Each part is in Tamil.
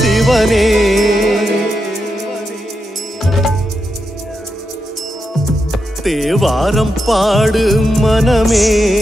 சிவனே. தேவாரம் பாடு மனமே.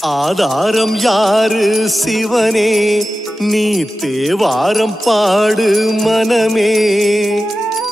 ஆதாரம் யாரு சிவனே? நீ தேவாரம் பாடு மனமே.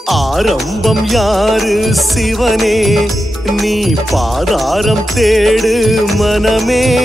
ஆரம்பம் யாரு சிவனே? நீ பாதாரம் தேடு மனமே.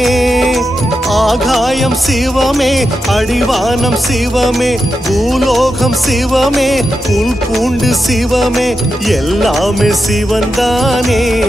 ஆகாயம் சிவமே அடிவானம் சிவமே பூலோகம் சிவமே புல் பூண்டு சிவமே எல்லாமே சிவன்தானே.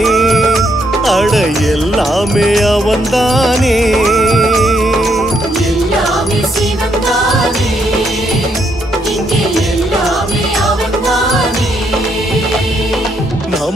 அட எல்லாமே அவன்தானே.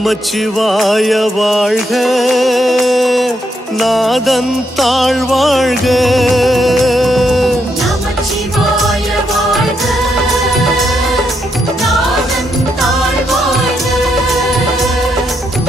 நமச்சிவாய வாழ்க. நாதன் தாழ்வாழ்க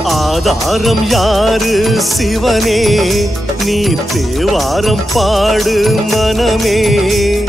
ஆதாரம் யாரு சிவனே? நீ தேவாரம் பாடு மனமே.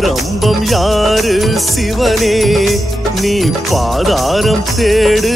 ஆரம்பம் யாரு சிவனே? நீ பாதாரம் தேடு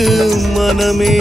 மனமே.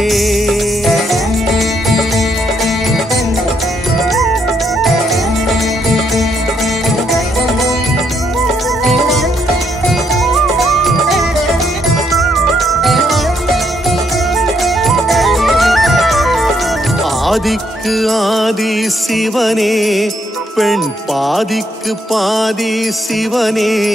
ஆதிக்கு ஆதி சிவனே. பெண் பாதிக்கு பாதி சிவனே.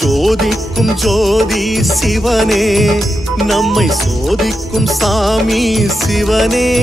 ஜோதிக்கும் ஜோதி சிவனே. நம்மை சோதிக்கும் சாமி சிவனே.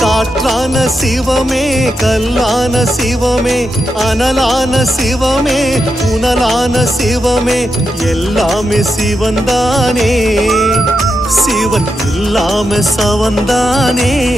காற்றான சிவமே கல்லான சிவமே அனலான சிவமே புனலான சிவமே எல்லாமே சிவன்தானே சிவன் இல்லாம சவன்தானே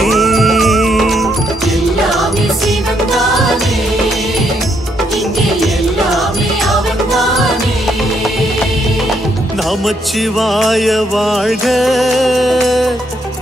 எல்லாமே சிவன் நமச்சிவாய வாழ்க.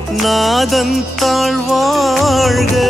நாதன் நமச்சிவாய வாழ்க.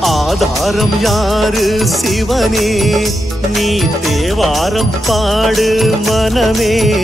ஆதாரம் யாரு சிவனே? நீ தேவாரம் பாடு மனமே.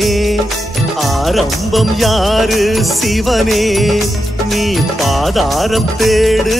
ஆரம்பம் யாரு சிவனே? நீ பாதாரம் தேடு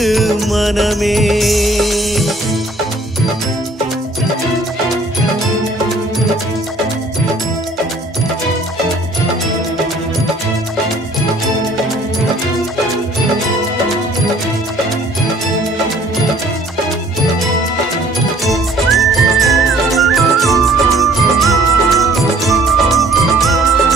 மனமே.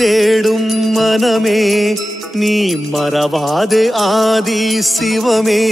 தேடும் மனமே நீ மறவாதே ஆதி சிவமே.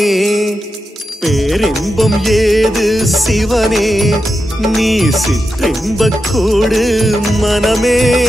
பேரின்பம் ஏது சிவனே நீ சிற்றின்ப கூடு மனமே.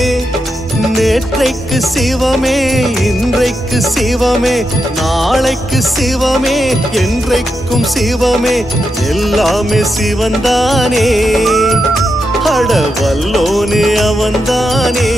நேற்றைக்கு சிவமே இன்றைக்கு சிவமே நாளைக்கு சிவமே என்றைக்கும் சிவமே எல்லாமே சிவன்தானே. அட வல்லோனே அவன்தானே.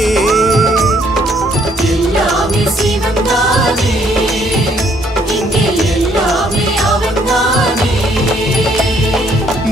எல்லாமே சிவன்தானே இங்கே எல்லாமே அவன்தானே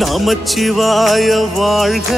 நமச்சிவாய வாழ்க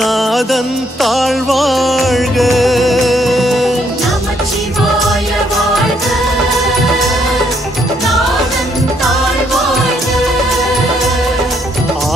நாதன் தாழ்வாழ்க.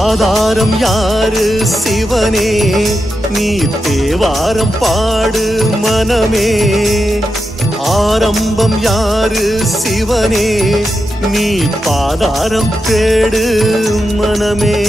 ஆதாரம் யாரு? சிவனே நீ தேவாரம் பாடு மனமே. ஆரம்பம் யாரு? சிவனே நீ பாதாரம் தேடு மனமே.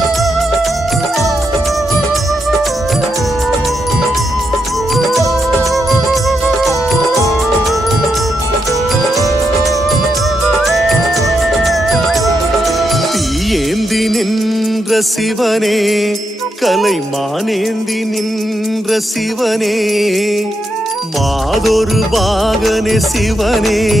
சிவனே சிவனே?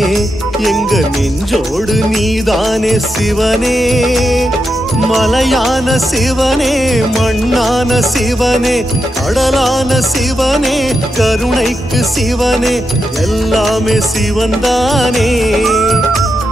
எங்க நெஞ்சோடு நீதானே சிவனே? மலையான சிவனே மண்ணான சிவனே கடலான சிவனே கருணைக்கு சிவனே எல்லாமே சிவன்தானே.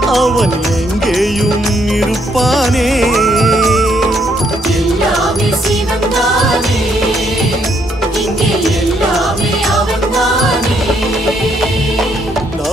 அவன் எங்கேயும் இருப்பானே. எல்லாமே சிவன்தானே. இங்கே எல்லாமே அவன்தானே.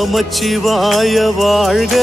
நமச்சிவாய வாழ்க.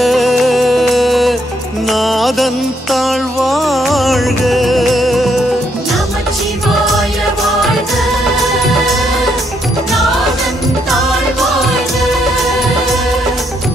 நாதன் நமச்சிவாய வாழ்க.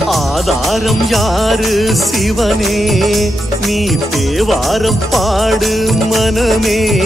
ஆதாரம் யாரு சிவனே? நீ தேவாரம் பாடு மனமே.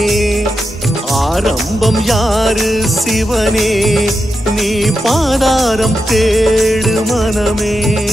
ஆரம்பம் யாரு சிவனே? நீ பாதாரம் தேடு மனமே.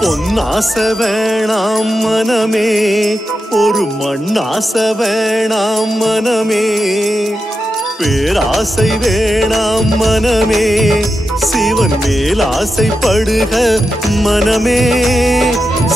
பொன்னாச வேணாம் மனமே. நாச வேணாம் மனமே. பேராசை வேணாம் மனமே. சிவன் மேல் ஆசைப்படுக மனமே.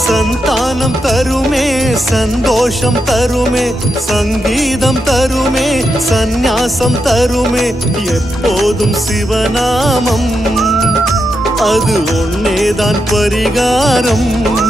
சந்தானம் தருமே சந்தோஷம் தருமே சங்கீதம் தருமே சந்நியாசம் தருமே எப்போதும் சிவநாமம். அது ஒன்னேதான் பரிகாரம்.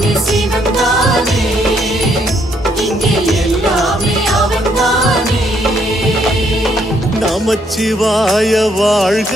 எல்லாமே சிவன்தானே இங்கே எல்லாமே அவன்தானே. நமச்சிவாய வாழ்க.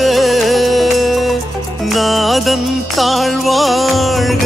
நாதன் தாழ்வாழ்க.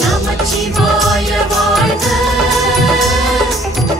நமச்சிவாய வாழ்க.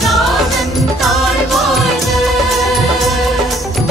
நாதன் தாழ்வாழ்க.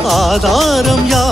ஆதாரம் யாரு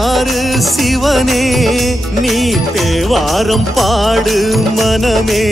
சிவனே நீ தேவாரம் பாடு மனமே.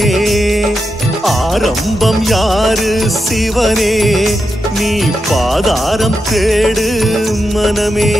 ஆரம்பம் யாரு சிவனே நீ பாதாரம் தேடு மனமே.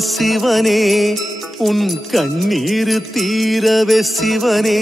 சிவனே உன் கண்ணீர் தீரவே சிவனே.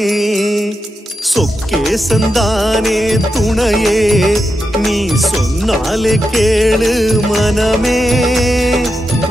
சொக்கே சந்தானே துணையே நீ சொன்னாலே கேளு மனமே.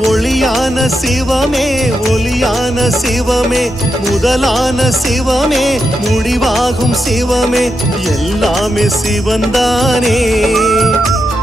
ஒளியான சிவமே ஒளியான சிவமே முதலான சிவமே முடிவாகும் சிவமே எல்லாமே சிவந்தானே.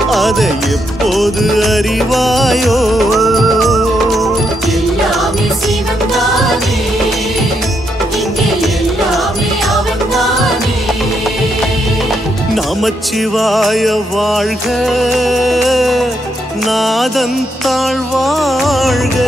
அதை எப்போது அறிவாயோ? நமச்சிவாய வாழ்க. நாதன் நமச்சிவாய வாழ்க.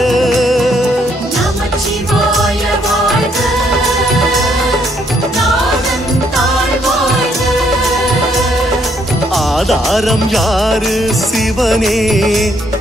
ஆதாரம் யாரு சிவனே?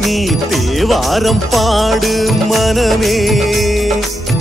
நீ தேவாரம் பாடு மனமே.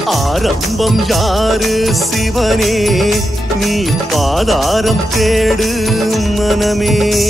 ஆரம்பம் யாரு சிவனே? நீ பாதாரம் தேடு மனமே.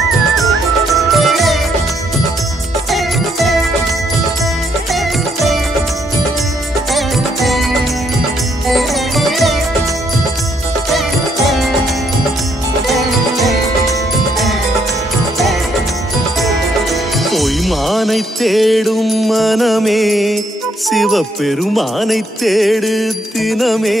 சிவபெருமானை தேடு தினமே.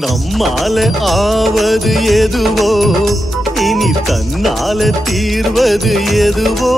நம்மால ஆவது எதுவோ இனி தன்னால தீர்வது எதுவோ.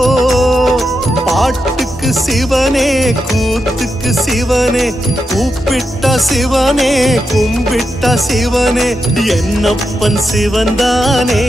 பாட்டுக்கு சிவனே கூத்துக்கு சிவனே கூப்பிட்ட சிவனே கும்பிட்ட சிவனே என்னப்பன் சிவன்தானே.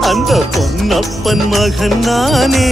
அந்த பொன்னப்பன் மகன் நானே.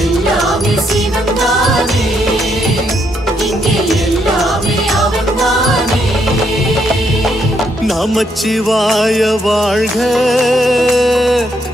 எல்லாமே சிவன் நமச்சிவாய வாழ்க.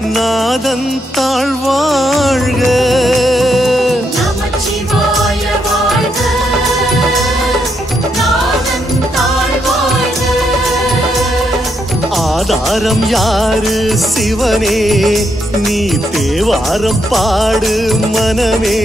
நாதன் தாழ்வாழ்க ஆதாரம் யாரு சிவனே? நீ தேவாரம் பாடு மனமே.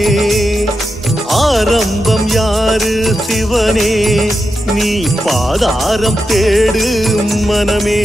ஆரம்பம் யாரு சிவனே? நீ பாதாரம் தேடு மனமே.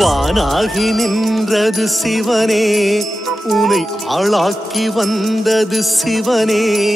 வானாகி நின்றது சிவனே. உனை ஆளாக்கி வந்தது சிவனே.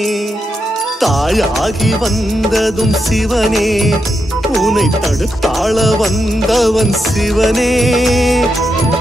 தாயாகி வந்ததும் சிவனே. உனை தடுத்தாள வந்தவன் சிவனே.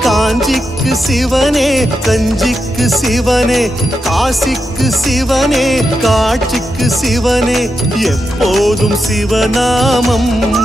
காஞ்சிக்கு சிவனே கஞ்சிக்கு சிவனே காசிக்கு சிவனே காட்சிக்கு சிவனே. எப்போதும் சிவநாமம்.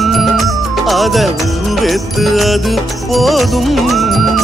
அத உருவெத்து அது போதும்.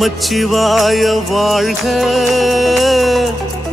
நமச்சிவாய வாழ்க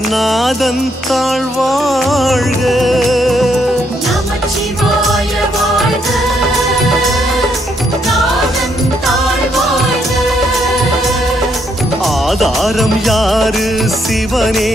நாதன் தாழ்வாழ்க ஆதாரம் யாரு சிவனே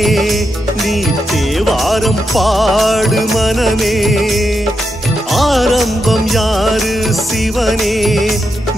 நீ தேவாரம் பாடு மனமே. ஆரம்பம் யாரு சிவனே?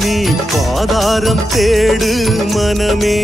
நீ பாதாரம் தேடு மனமே.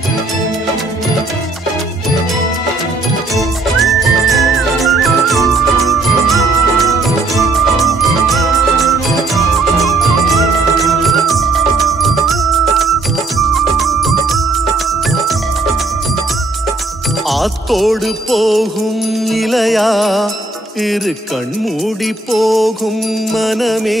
இரு கண்மூடி போகும் மனமே.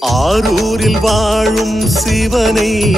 ஆரூரில் வாழும் சிவனை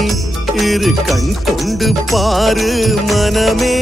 இரு கண் கொண்டு பாரு மனமே.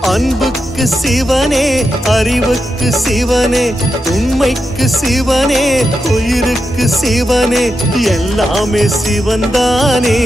அன்புக்கு சிவனே அறிவுக்கு சிவனே உண்மைக்கு சிவனே உயிருக்கு சிவனே எல்லாமே சிவன்தானே.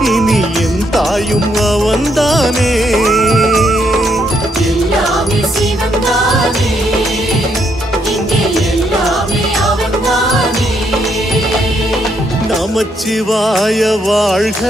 இனி என் தாயும் அவன்தானே. எல்லாமே சிவன் தானே இங்கே எல்லாமே அவன் தானே நமச்சிவாய வாழ்க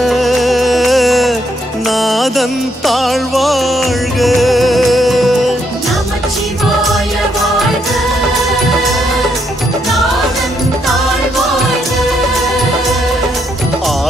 நாதன் தாழ்வாழ்க.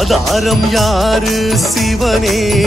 ஆதாரம் யாரு சிவனே?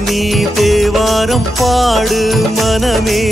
நீ தேவாரம் பாடு மனமே.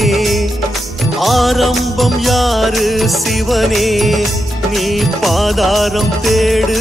ஆரம்பம் யாரு சிவனே? நீ பாதாரம் தேடு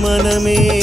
மனமே.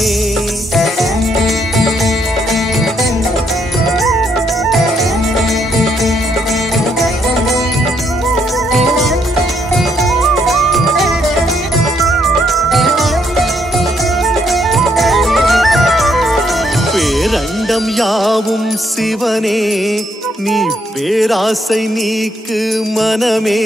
சிவனே நீ பேராசை நீக்கு மனமே.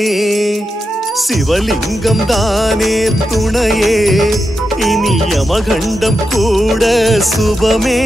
சிவலிங்கம் தானே துணையே இனி யமகண்டம் கூட சுபமே.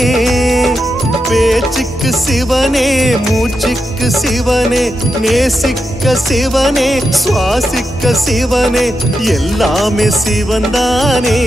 பேச்சுக்கு சிவனே மூச்சுக்கு சிவனே நேசிக்க சிவனே சுவாசிக்க சிவனே எல்லாமே சிவன்தானே.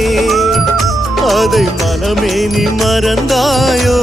அதை மனமே நீ மறந்தாயோ?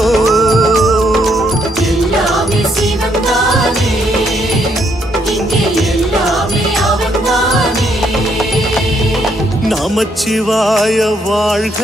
நமச்சிவாய வாழ்க.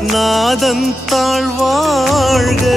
நாதன் தாழ் வாழ்க.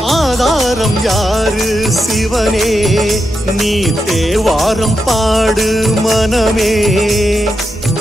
ஆதாரம் யாரு சிவனே? நீ தேவாரம் பாடு மனமே.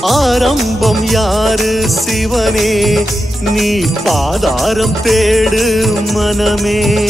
ஆரம்பம் யாரு சிவனே? நீ பாதாரம் தேடு மனமே.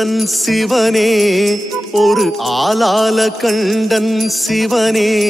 கூத்தன் சிவனே ஒரு ஆளால கண்டன் சிவனே.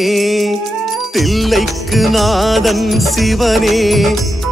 தில்லைக்கு நாதன் சிவனே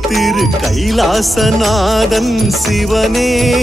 திரு கைலாசநாதன் சிவனே.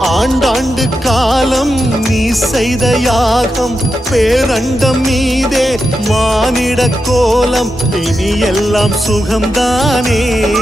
ஆண்டாண்டு காலம் நீ செய்த யாகம் பேரண்டம் மீதே மானிட கோலம் இனி எல்லாம் சுகம்தானே.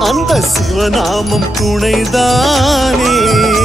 அந்த சிவநாமம் துணைதானே.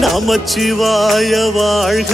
நமச்சிவாய வாழ்க.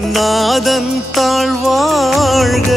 நாதன் தாழ் வாழ்க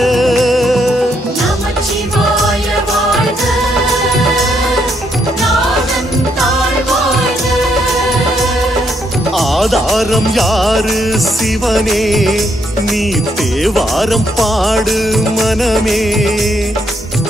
தேவாரம் யாரு சிவனே? நீ தேவாரம் பாடு மனமே.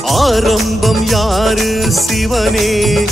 ஆரம்பம் யாரு சிவனே?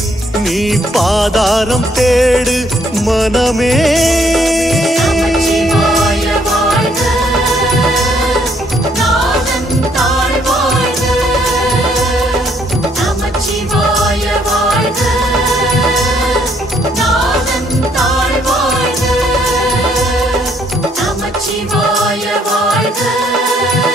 நீ பாதாரம் தேடு மனமே.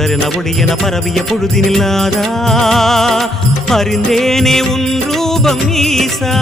சுடரென ஒளியென பரவிய பொழுதினில்லாதா அறிந்தேனே உன் ரூபம் ஈசா.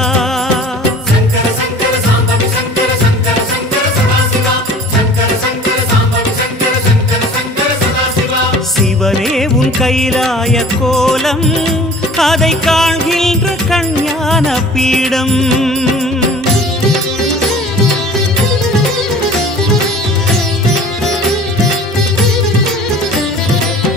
சிவனே உன் கைலாய கோலம் அதை காண்கின்ற கஞ்ஞான பீடம்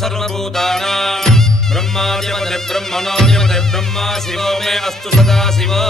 सर्वभूतानां ब्रह्माद्यमते ब्रह्मणोऽद्यमते ब्रह्मा शिवो मे अस्तु सदा शिवो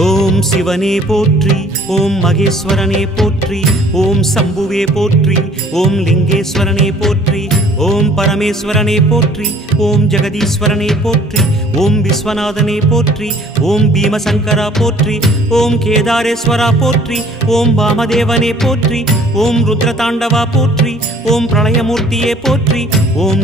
ஓம் சிவனே போற்றி ஓம் மகேஸ்வரனே போற்றி ஓம் சம்புவே போற்றி ஓம் லிங்கேஸ்வரனே போற்றி ஓம் பரமேஸ்வரனே போற்றி ஓம் ஜெகதீஸ்வரனே போற்றி ஓம் விஸ்வநாதனை போற்றி ஓம் பீமசங்கரா போற்றி ஓம் கேதாரேஸ்வரா போற்றி ஓம் வாமதேவனே போற்றி ஓம் ருத்ரதாண்டவா போற்றி ஓம் பிரளயமூர்த்தியே போற்றி ஓம்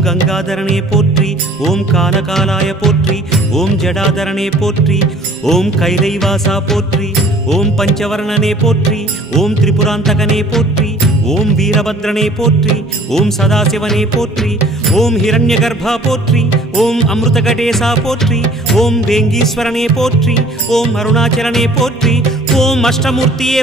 கங்காதரனே போற்றி ஓம் காலகாலாய போற்றி ஓம் ஜடாதரனே போற்றி ஓம் கைலைவாசா போற்றி ஓம் பஞ்சவர்ணனே போற்றி ஓம் திரிபுராந்தகனே போற்றி ஓம் வீரபத்ரனே போற்றி ஓம் சதாசிவனே போற்றி ஓம் ஹிரண்ய கர்ப்பா போற்றி ஓம் அமிர்த கடேசா போற்றி ஓம் வேங்கீஸ்வரனே போற்றி ஓம் அருணாச்சலனே போற்றி ஓம் அஷ்டமூர்த்தியே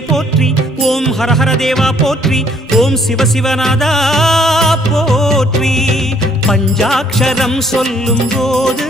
போற்றி ஓம் ஹரஹர தேவா போற்றி ஓம் சிவசிவநாதா போற்றி. பஞ்சாட்சரம் சொல்லும் போது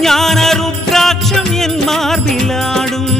ஞான ருத்ராட்சம் என் மார்பிலாடும்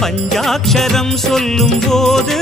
பஞ்சாட்சரம் சொல்லும் போது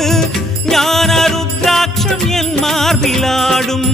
ஞான ருத்ராட்சம் என் மார்பிலாடும்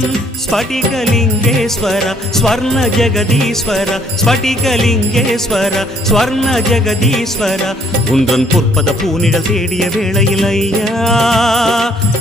ஸ்படிகலிங்கேஸ்வர ஸ்வர்ண ஜெகதீஸ்வர ஸ்படிகலிங்கேஸ்வர ஸ்வர்ண ஜெகதீஸ்வர உன்றன் பொற்பத பூனிடல் தேடிய வேளையில் ஐயா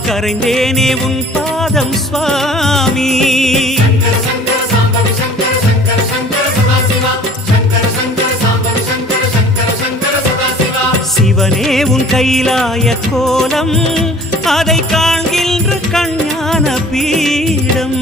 கரைந்தேனே உன் பாதம் சுவாமி சிவனே உன் கைலாய கோலம் அதை காண்கின்ற கண்ணான பீடம்.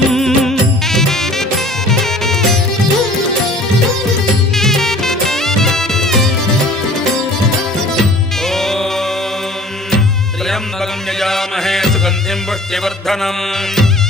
யஜாமஹே சுகந்திம் புஷ்டிவர்தனம்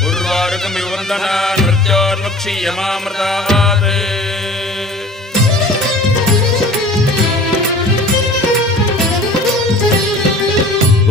உர்வாருகமிவந்தனா நிருத்யோர்முக்ஷீயமாமிருதாத்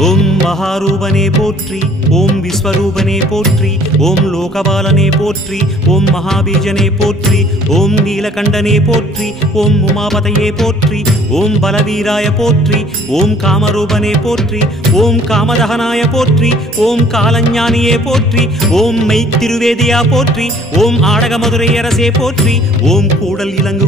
ஓம் மகாரூபனே போற்றி ஓம் விஸ்வரூபனே போற்றி ஓம் லோகபாலனே போற்றி ஓம் மகாபீஜனே போற்றி ஓம் நீலகண்டனே போற்றி ஓம் உமாபதையே போற்றி ஓம் பலவீராய போற்றி ஓம் காமரூபனே போற்றி ஓம் காமதகனாய போற்றி ஓம் காலஞானியே போற்றி ஓம் மெய்த்திருவேதியா போற்றி ஓம் ஆடகமதுரை அரசே போற்றி ஓம் கூடல் இலங்கு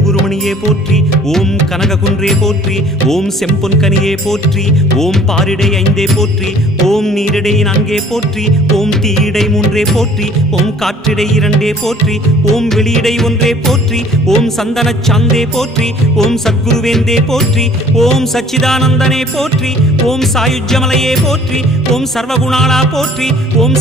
குருமணியே போற்றி ஓம் கனககுன்றே போற்றி ஓம் செம்பொன்கனியே போற்றி ஓம் பாரிடை ஐந்தே போற்றி போற்றி ஓம் நீரிடை நான்கே போற்றி ஓம் தீயிடை மூன்றே போற்றி ஓம் காற்றிடை இரண்டே போற்றி ஓம் வெளியிடை ஒன்றே போற்றி ஓம் சந்தன சாந்தே போற்றி ஓம் சத்குருவேந்தே போற்றி ஓம் சச்சிதானந்தனே போற்றி ஓம் சாயுஜ்யமலையே போற்றி ஓம் சர்வகுணாளா போற்றி ஓம்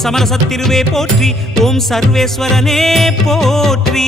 சமரசத்திருவே போற்றி ஓம் சர்வேஸ்வரனே போற்றி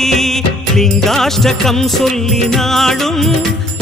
லிங்காஷ்டகம் சொல்லி நாடும்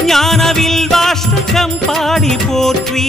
ஞானவில் வாஷ்டகம் பாடி போற்றி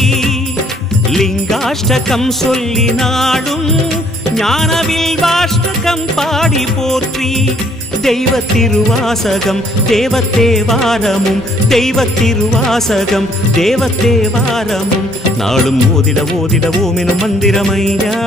லிங்காஷ்டகம் சொல்லி நாடும் ஞானவில் வாஷ்டகம் பாடி போற்றி. தெய்வ திருவாசகம் தேவத்தேவாரமும் தெய்வ திருவாசகம் தேவத்தேவாரமும் நாளும் ஓதிட ஓதிட ஓமெனும் மந்திரமையா.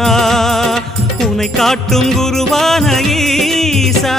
உனை காட்டும் குருவான ஈசா.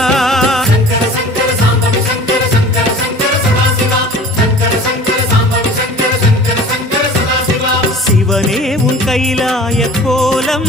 சிவனே உன் கைலாய கோலம்.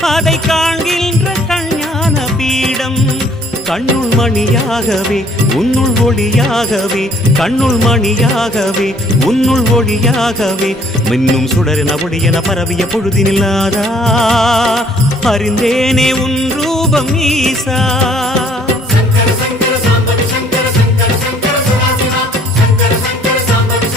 அதை காண்கின்ற கஞ்ஞான பீடம். கண்ணுள் மணியாகவே உன்னுள் ஒளியாகவே கண்ணுள் மணியாகவே உன்னுள் ஒளியாகவே. மின்னும் சுடரென ஒளியென பரவிய பொழுதினில்லாதா அறிந்தேனே உன் ரூபம் ஈசா.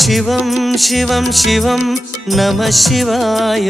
சிவம் சிவம் சிவம் நம சிவாய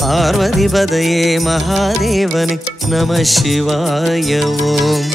பார்வதிபதையே பார்வதி மகாதேவனே நம சிவாயவோம்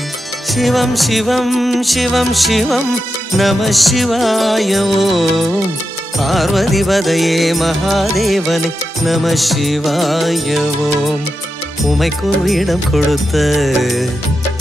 சிவம் சிவம் சிவம் சிவம் நம சிவாயவோம் பார்வதிபதையே பார்வதி மகாதேவனே நம சிவாயவோம் உமைக்கு இடம் கொடுத்த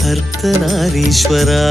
அர்த்தநாரீஸ்வரா.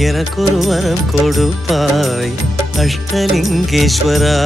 எனக்கொரு வரம் கொடுப்பாய். அஷ்டலிங்கேஸ்வரா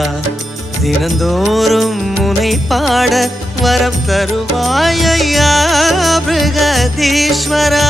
தினந்தோறும் முனை பாட வரம் தருவாய் ஐயா பிரகதீஸ்வரா.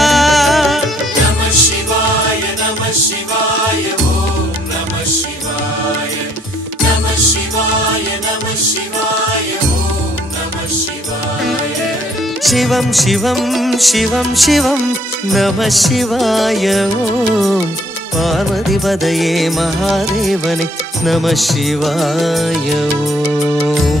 சிவம் சிவம் சிவம் சிவம் நம சிவாய. நம சிவாய నమ శివాయ. ఓం పార్వతిపదయే మహాదేవనే నమ శివాయ. ఓం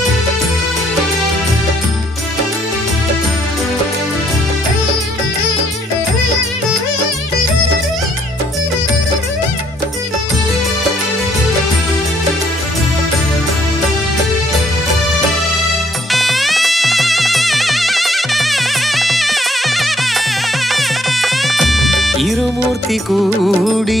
இருமூர்த்தி கூடி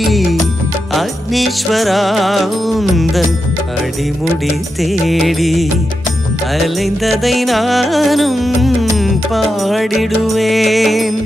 அக்னீஸ்வரா உந்தன் அடிமுடி தேடி அலைந்ததை நானும் பாடிடுவேன்.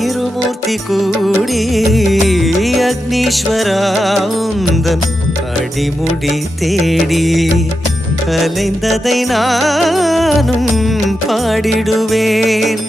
இருமூர்த்தி கூடி அக்னீஸ்வரா உந்தன் அடிமுடி தேடி கலைந்ததை நானும் பாடிடுவேன்.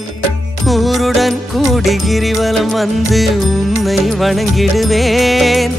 ஊருடன் கூடி கிரிவலம் வந்து உன்னை வணங்கிடுவேன்.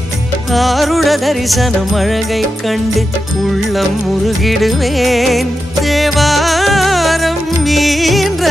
ஆருட தரிசனம் அழகை கண்டு உள்ளம் முருகிடுவேன். தேவாரம் மீன்ற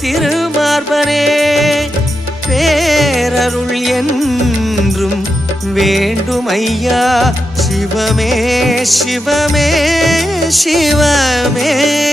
திருமார்பனே பேரருள் என்றும் வேண்டும் ஐயா शिवमे शिवमे शिव मेवाय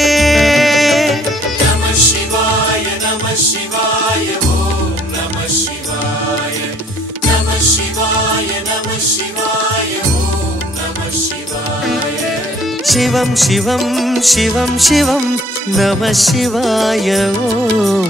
शिवं शिवं शिवं शिवं नमः शिवाय ॐ।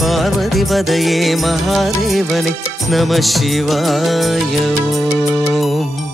पार्वतीपदये महादेवने नमः शिवाय ॐ।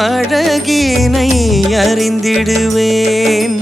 அழகினை அறிந்திடுவேன்.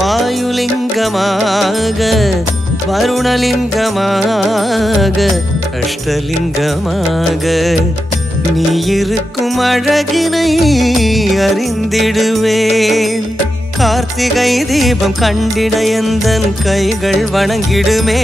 வாயுலிங்கமாக வருணலிங்கமாக அஷ்டலிங்கமாக நீ இருக்கும் அழகினை அறிந்திடுவேன். கார்த்திகை தீபம் கண்டிட எந்தன் கைகள் வணங்கிடுமே.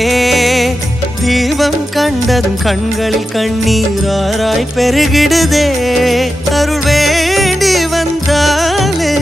தீபம் கண்டதும் கண்களில் கண்ணீராராய் பெருகிடுதே. அருள் வேண்டி வந்தாலே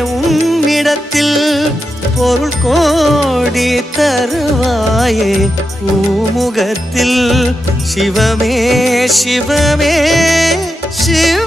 உன்னிடத்தில் பொருள் கோடி தருவாயே. பூமுகத்தில் சிவமே சிவமே சிவ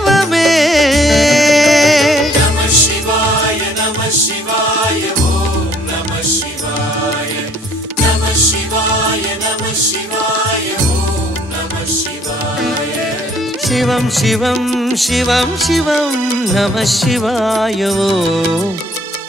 சிவம் சிவம் சிவம் சிவம் நம சிவாயவோ.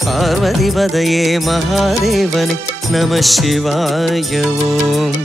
பார்வதிபதையே மகாதேவனே நம சிவாயவோம்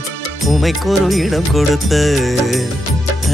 உமைக்கொரு இடம் கொடுத்த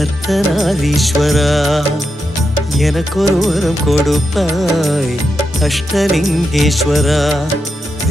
அர்த்தநாரீஸ்வரா எனக்கொரு வரம் கொடுப்பாய் அஷ்டலிங்கேஸ்வரா.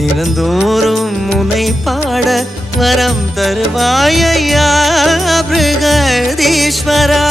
தினந்தோறும் முனை பாட வரம் தருவாயா பிருகதீஸ்வரா?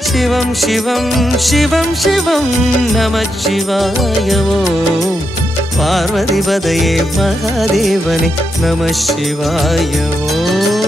சிவம் சிவம் சிவம் சிவம் நம சிவாய. ஓம் பார்வதி பதையே மகாதேவனே நம சிவாய ஓம் पार्वतीपदये महादेवने नमः शिवाय। ओ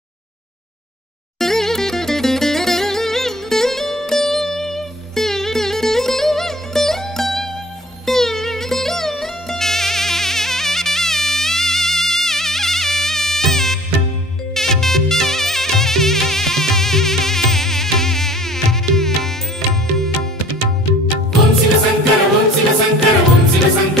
சிவசங்கர ஓம்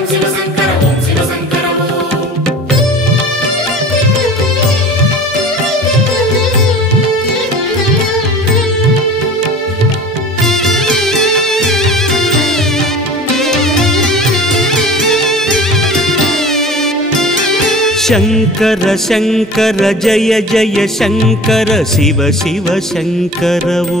शङ्कर शङ्कर जय जय शङ्कर शिव शिव शङ्कर वो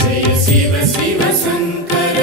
जय शिव शिव शङ्कर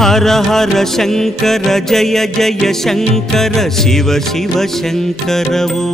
हर हर शङ्कर जय जय शङ्कर शिव शिव शङ्कर वो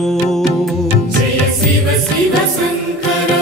जय शिव शिव शङ्कर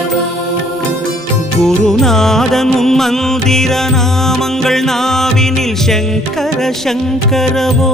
குருநாதன் உன் மந்திர நாமங்கள் நாவினில் சங்கர சங்கரவோ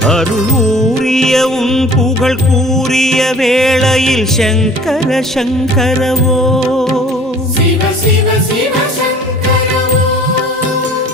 அருளூரிய உன் புகழ் கூறிய வேளையில் சங்கர சங்கரவோ.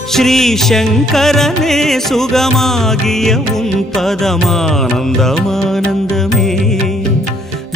ஸ்ரீ சங்கரனே சுகமாகிய உன் பதமானந்தமானந்தமே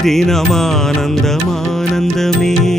தினமானந்தமானந்தமே.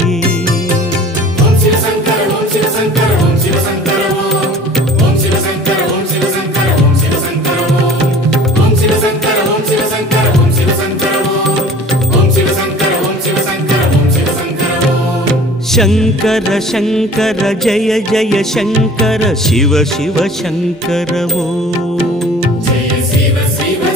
शङ्कर शङ्कर जय जय शङ्कर शिव शिव शङ्कर ओ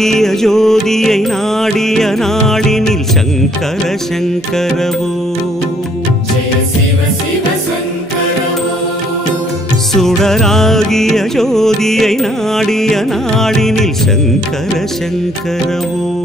ஆகிய ஜோதியை நாடிய நாடினில் சங்கர சங்கரவோ. சுடராகிய ஜோதியை நாடிய நாடினில் சங்கர சங்கரவோ.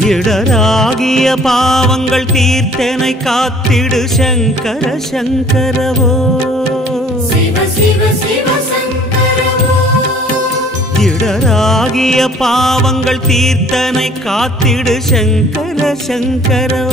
இடராகிய பாவங்கள் தீர்த்தனை காத்திடு சங்கர சங்கரவோ. இடராகிய பாவங்கள் தீர்த்தனை காத்திடு சங்கர சங்கரோ.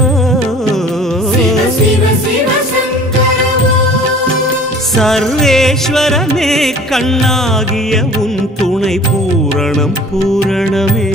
சர்வேஸ்வரமே கண்ணாகிய உன் துணை பூரணம் பூரணமே.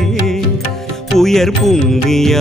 உயர் புண்ணிய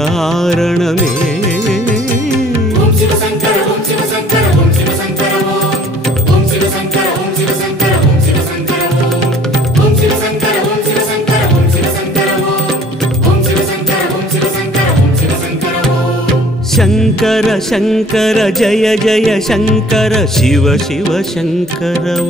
शङ्कर शङ्कर जय जय शङ्कर शिव शिव शङ्करौ।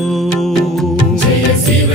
शिव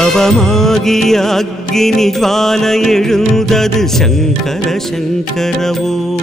தவமாகிய அக்கினி ஜுவால எழுந்தது சங்கர சங்கரவோ.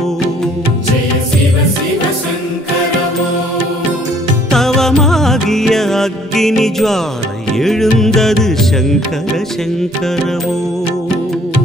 தவமாகிய அக்கினி ஜுவால எழுந்தது சங்கர சங்கரவோ.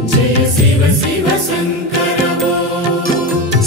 ஜெய சிவ சிவ சங்கரவோ.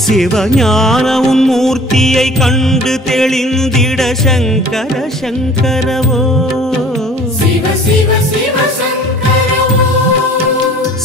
சிவஞான உன் மூர்த்தியை கண்டு தெளிந்திட சங்கர சங்கரவோ.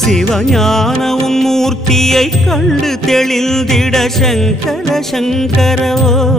சிவஞான உன் மூர்த்தியை கண்டு தெளிந்திட சங்கர சங்கரவோ.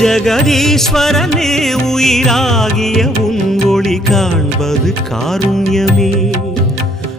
ஜெகதீஸ்வரனே உயிராகிய உன் ஒளி காண்பது காருண்யமே.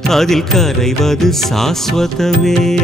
அதில் கரைவது சாஸ்வதமே.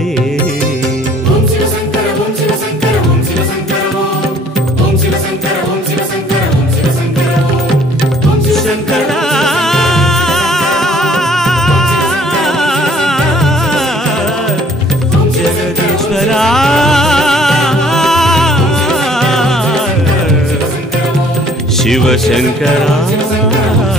शङ्कर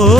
ओ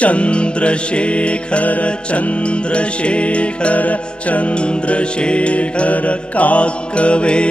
चन्द्रशेखर चन्द्रशेखर चन्द्रशेखर काकवे।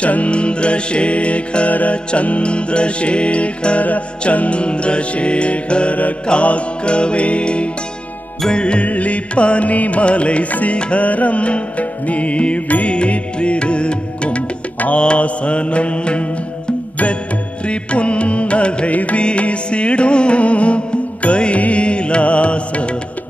चन्द्रशेखर चन्द्रशेखर चन्द्रशेखर काकवे। வெள்ளி பனிமலை சிகரம் நீ வீற்றிருக்கும் ஆசனம். வெற்றி புன்னகை வீசிடும் கைலாச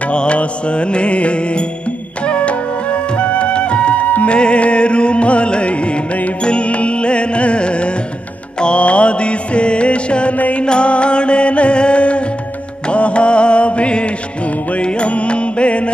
வாசனே. மேருமலையினை வில்லென ஆதிசேஷனை நாணென மகாவிஷ்ணுவை அம்பென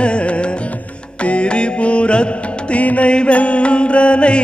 திரிபுரத்தினை வென்றனை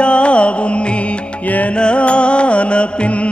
யாவும் நீ என பின்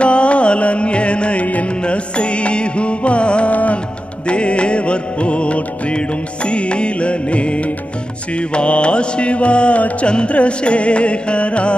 காலன் என என்ன செய்குவான்? தேவர் போற்றிடும் சீலனே சிவா சிவா சந்திரசேகரா.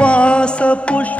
வாச புஷ்ப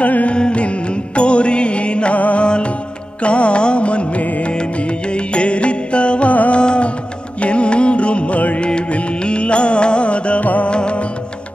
கண்ணின் பொறியினால் காமன் மேனியை எரித்தவா? என்றும் அழிவில்லாதவா?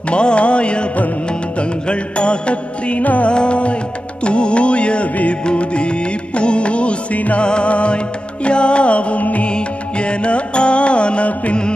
மாய பந்தங்கள் அகற்றினாய் தூய விபூதி பூசினாய். யாவும் நீ என ஆன பின்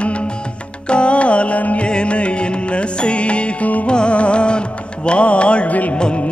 காலன் என என்ன செய்குவான்? வாழ்வில் மங்க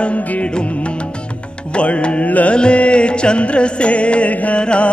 வழங்கிடும் வள்ளலே சந்திரசேகரா.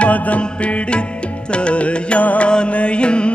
மதம் பிடித்த யானையின்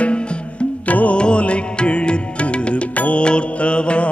தோலை கிழித்து போர்த்தவா.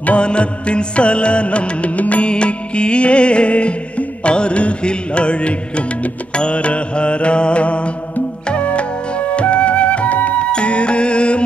மனத்தின் சலனம் நீக்கியே அருகில் அழைக்கும் ஹரஹரா.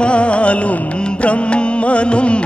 பெருமாலும் பிரம்மனும்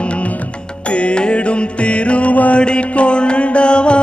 தேடும் திருவடி கொண்டவா?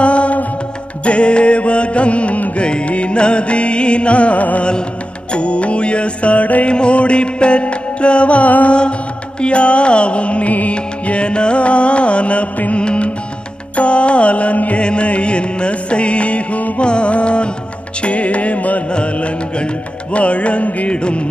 தேவகங்கை நதியினால் தூய சடைமுடி பெற்றவா? யாவும் நீ என பின் காலன் என என்ன செய்குவான்? சேம நலங்கள் வழங்கிடும்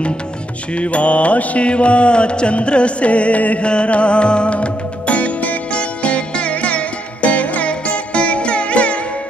சிவா சிவா சந்திரசேகரா.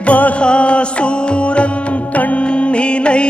பகாசூரன் கண்ணினை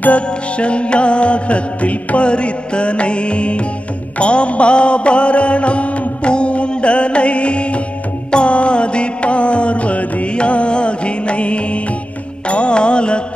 தக்ஷன் யாகத்தில் பறித்தனை. பாம்பாபரணம் பூண்டனை பாதி பார்வதியாகினை. ஆலத்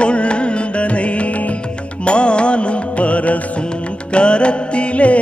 கொண்டனை மானும் பரசும் கரத்திலே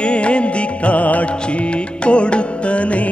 ஏந்தி காட்சி கொடுத்தனை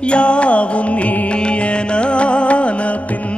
யாவும் நீ எனான பின்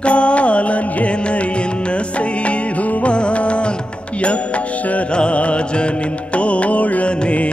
காலன் என என்ன செய்துவான்? யக்ஷராஜனின் தோழனே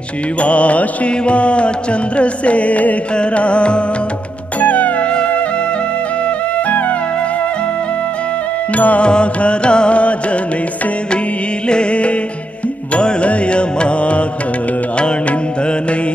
சிவா சிவா சந்திரசேகரா. நாகராஜனை செவியிலே வளையமாக அணிந்தனை.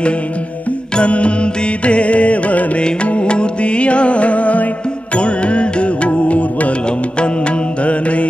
நந்தி தேவனை ஊர்தியாய் கொண்டு ஊர்வலம் வந்தனை.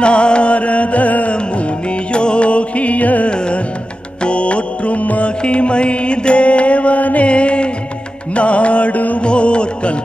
நாரத முனியோகியர் போற்றும் மகிமை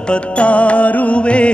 நாடுவோர் கல்பத்தாருவே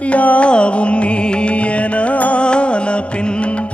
யாவும் நீ பின்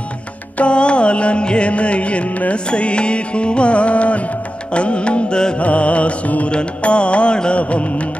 காலன் என என்ன செய்குவான்? அந்த அந்தகாசூரன் ஆணவம்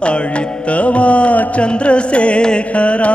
அழித்தவா சந்திரசேகரா.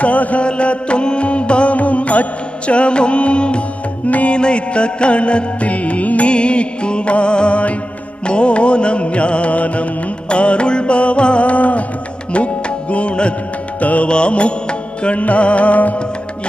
சகல துன்பமும் அச்சமும் நினைத்த கணத்தில் நீக்குவாய். மோனம் ஞானம் அருள்பவா முக்குணத்தவா முக்கண்ணா.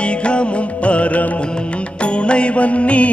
இகமும் பரமும் துணைவன் நீ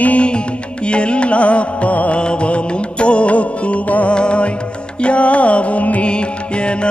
எல்லா பாவமும் போக்குவாய். யாவும் நீ என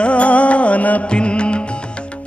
பின்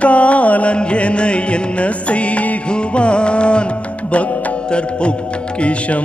காலன் என என்ன செய்குவான் பக்தர் பொக்கிஷமானவா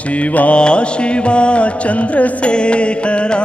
சிவா சிவா சந்திரசேகரா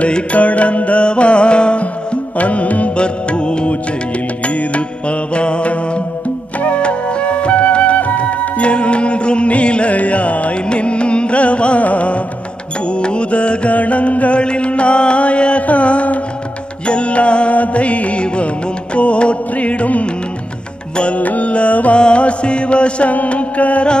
சிவசங்கரா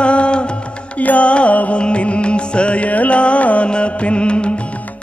யாவும் நின் செயலான பின்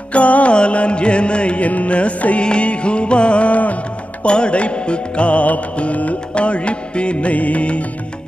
காலன் என என்ன செய்குவான்? படைப்பு காப்பு அழிப்பினை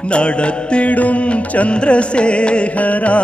நடத்திடும் சந்திரசேகரா.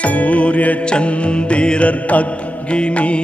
சூரிய சந்திரர் அக்னி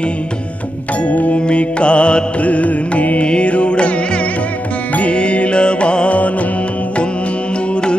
பூமி காற்று நீருடன் நீலவானும் உன்முரு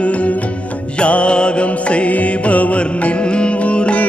யாகம் செய்பவர் நின்வுரு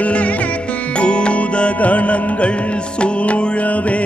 பூதகணங்கள் சூழவே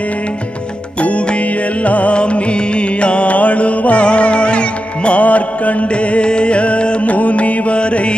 புவியெல்லாம் நீ ஆளுவாய். மார்க்கண்டேய முனிவரை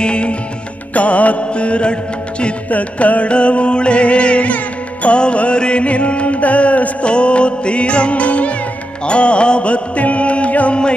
காத்து ரட்சித்த கடவுளே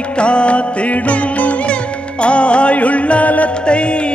காத்திடும். ஆயுள் நலத்தை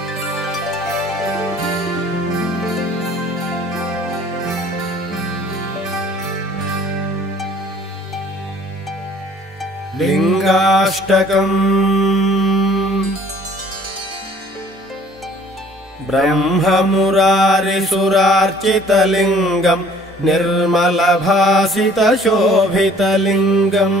ब्रह्ममुरारिसुरार्चितलिङ्गम् निर्मलभासितशोभितलिङ्गम्।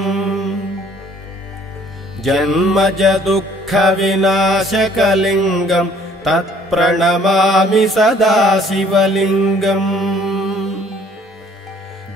जन्मजदुःखविनाशकलिङ्गम् तत्प्रणमामि सदा शिवलिङ्गम्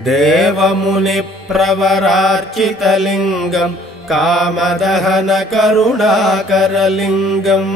देवमुनिप्रवरार्चितलिङ्गम् कामदहनकरुणाकरलिङ्गम्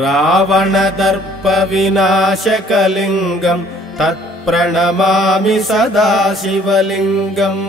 रावणदर्पविनाशकलिङ्गम् तत्प्रणमामि सदा शिवलिङ्गम्।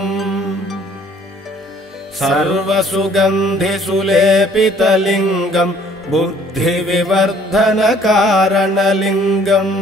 सर्वसुगन्धिसुलेपितलिङ्गम् बुद्धिविवर्धनकारणलिङ्गम्।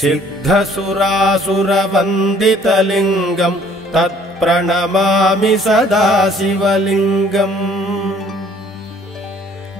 सिद्धसुरासुरवन्दितलिङ्गम् तत्प्रणमामि सदा शिवलिङ्गम्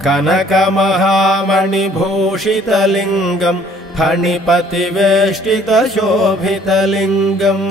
कनकमहामणिभूषितलिङ्गम् फणिपतिवेष्टितशोभितलिङ्गम्।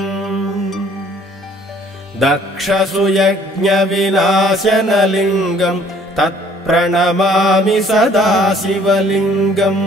दक्षसुयज्ञविनाशनलिङ्गम् तत्प्रणमामि सदा शिवलिङ्गम्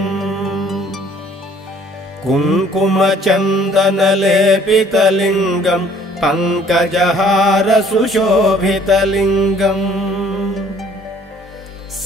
कुङ्कुमचन्दनलेपितलिङ्गम् पङ्कजहारसुशोभितलिङ्गम्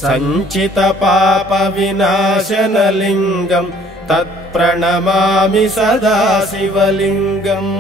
सञ्चितपापविनाशनलिङ्गम् तत्प्रणमामि सदा शिवलिङ्गम्।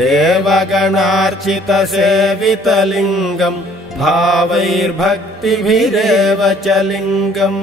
देवगणार्चितसेवितलिङ्गम् भावैर्भक्तिभिरेव च लिङ्गम्।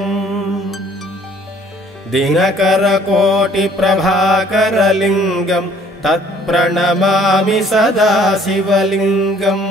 दिनकरकोटिप्रभाकरलिङ्गम् तत्प्रणमामि सदा शिवलिङ्गम्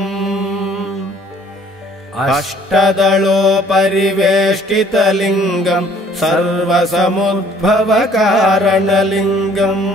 अष्टदलोपरिवेष्टितलिङ्गम् सर्वसमुद्भवकारणलिङ्गम्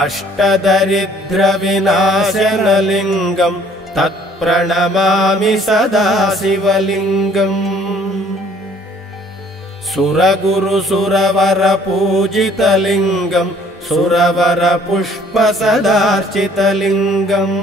अष्टदरिद्रविनाशनलिङ्गम् तत्प्रणमामि सदा शिवलिङ्गम् सुरगुरुसुरवरपूजितलिङ्गम् सुरवरपुष्पसदार्चितलिङ्गम्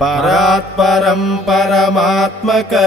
परात्परम् परमात्मकलिङ्गम्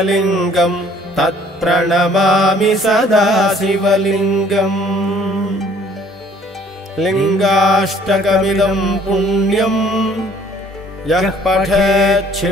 तत्प्रणमामि सदा शिवलिङ्गम्। लिङ्गाष्टकमिदम् पुण्यम् यः पठेच्छिवसन्निधौ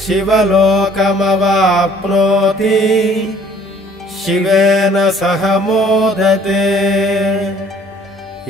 शिवलोकमवाप्नोति शिवेन सह मोदते।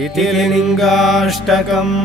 इति लिङ्गाष्टकम्